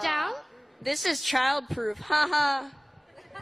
Down. This is childproof. Haha.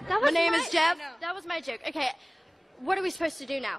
That My name my- is Jeff. That was my joke. Okay, what are we supposed to do now?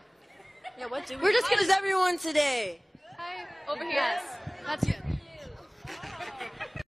Yeah, what do we We're just gonna everyone today. Hi. over here? Yes, that's good.